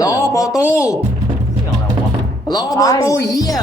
รอประตูเสียงอะไรวะรอประตูเฮีย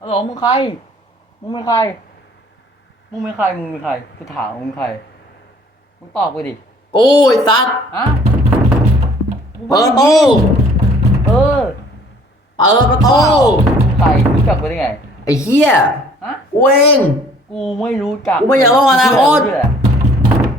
ฮัลโหลมึงใคร มึงเป็นใคร มึงเป็นใคร มึงเป็นใครกูถามมึงเป็นใคร มึงตอบกูดิโอ้ยสัตว์อะมึงเปิดประตูเออ เปิดประตูมึงใครรู้จักกูได้ไง ไอ้เฮียฮะกูเองกูไม่รู้จัก กูไม่อยากเล่าอนาคตกูชื่ออะไร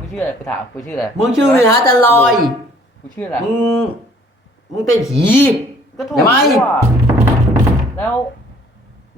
กูชื่ออะไรกูถามกูชื่ออะไร มึงชื่อวิทัศน์จันลอย กูชื่ออะไรมึงมึงเป็นผี ก็ถูกเดี๋ยวไม่ว่าแล้ว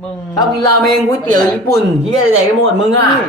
มึงชอบกินราเมงก๋วยเตี๋ยวญี่ปุ่นเฮียอะไรกันหมดมึงอะ นี่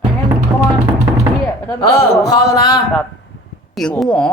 ไอ้นั่นเข้ามาเฮียไอ้นั่นเออกูเข้าแล้วนะ ตัดเสียงกูเหรอ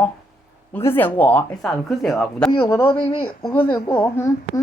มึงขึ้นเสียงกูเหรอไอ้สัตว์มึงขึ้นเสียงอะกูได้อยู่ขอโทษพี่พี่มึงขึ้นเสียงกูเหรอหึหึ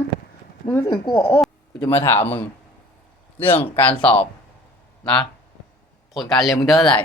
มึงขึ้นเสียงกูเหรอโอ้กูจะมาถามมึง เรื่องการสอบนะ ผลการเรียนมึงได้เท่าไหร่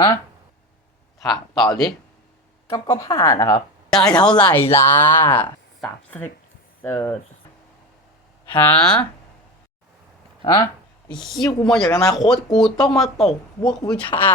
อะ ถามตอบดิก็ก็ผ่านนะครับ ได้เท่าไหร่ล่ะสามสิบเออหาอะไอ้เหี้ยกูมาจากอนาคตกูต้องมาตกพวกวิชา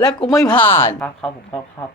และกูไม่ผ่าน ครับครับผมครับครับ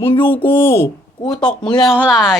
มึงอยู่กู กูตกมึงได้เท่าไหร่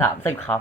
สามสิบครับ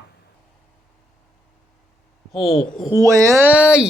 โหคุยเอ้ย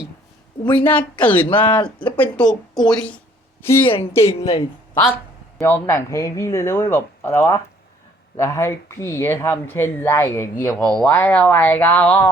กูไม่น่าเกิดมา แล้วเป็นตัวกูที่ เฮี้ยจริงๆเลยปัดยอมแต่งเพลงพี่เลยเลยเว้ยแบบอะไรวะแล้วให้พี่จะทำเช่นไรอย่างเงี้ยพอไว้เอาไว้ก็พอ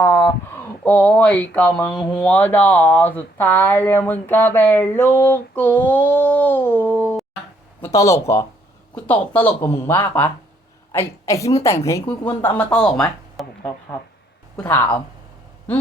โอ้ยก็มึงหัวดอสุดท้ายแล้วมึงก็เป็นลูกกูกูตลกเหรอกูตกตลกกับมึงมากปะไอไอที่มึงแต่งเพลงกูกูมันมาตลกไหมครับผมครับครับกูถามหึ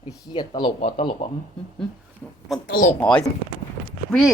ไอเฮี้ยตลกเหรอตลกเหรอหึหึหึมันตลกเหรอไอ้ พี่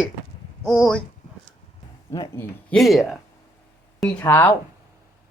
โอ้ยไอ้เฮี้ยพรุ่งเช้า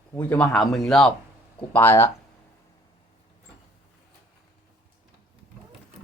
กูจะมาหามึงอีกรอบ กูไปละ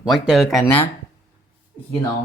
ไว้เจอกันนะพี่น้อง